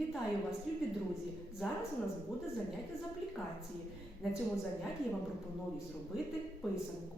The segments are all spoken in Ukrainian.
Вітаю вас, любі друзі! Зараз у нас буде заняття з аплікації. На цьому занятті я вам пропоную зробити писанку.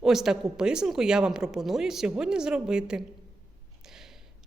Ось таку писанку я вам пропоную сьогодні зробити.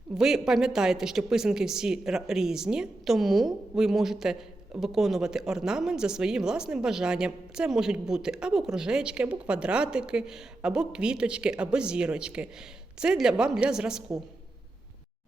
Ви пам'ятаєте, що писанки всі різні, тому ви можете виконувати орнамент за своїм власним бажанням. Це можуть бути або кружечки, або квадратики, або квіточки, або зірочки. Це для вам для зразку.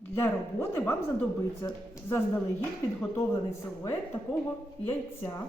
Для роботи вам знадобиться заздалегідь підготовлений силует такого яйця.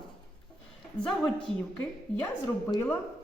Заготівки я зробила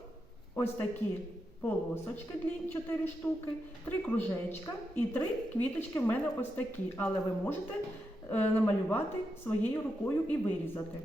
ось такі полосочки для 4 штуки, три кружечка і три квіточки в мене ось такі, але ви можете е, намалювати своєю рукою і вирізати.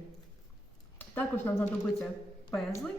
Також нам знадобиться пензлик,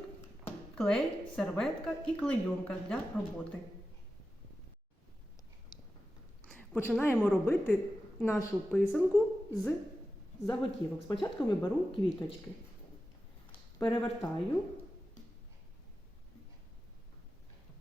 клей, серветка і клейонка для роботи. Починаємо робити нашу писанку з заготівок. Спочатку ми беру квіточки, перевертаю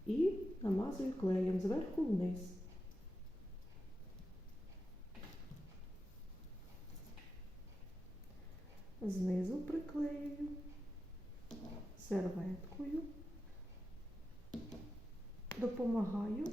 і намазую клеєм зверху вниз. Знизу приклеюю серветкою, допомагаю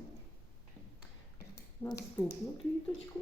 наступну квіточку.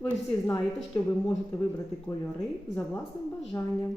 Ви всі знаєте, що ви можете вибрати кольори за власним бажанням.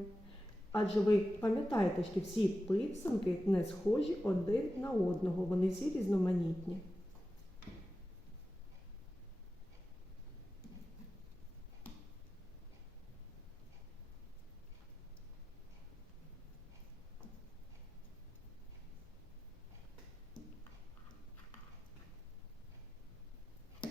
Адже ви пам'ятаєте, що всі писанки не схожі один на одного, вони всі різноманітні.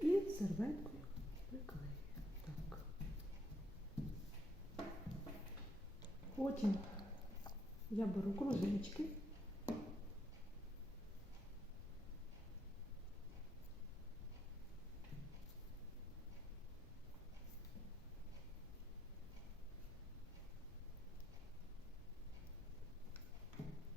І серветкою приклею. Так. Потім я беру кружечки.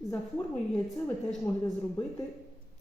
За формою яйця ви теж можете зробити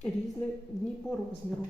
різні дні по розміру.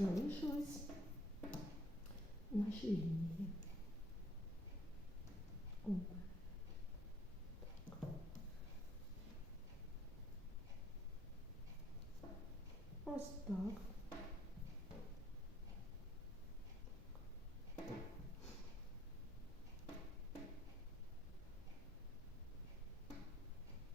Так, залишилось наші лінії. О. Ось так.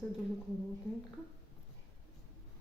Це дуже коротенько.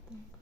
Так.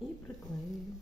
І приклеюю.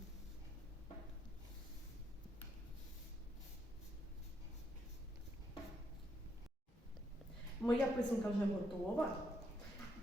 Моя писанка вже готова.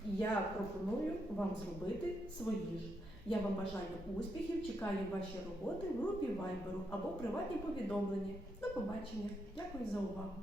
Я пропоную вам зробити свої ж. Я вам бажаю успіхів, чекаю ваші роботи в групі Viber або приватні повідомлення. До побачення. Дякую за увагу.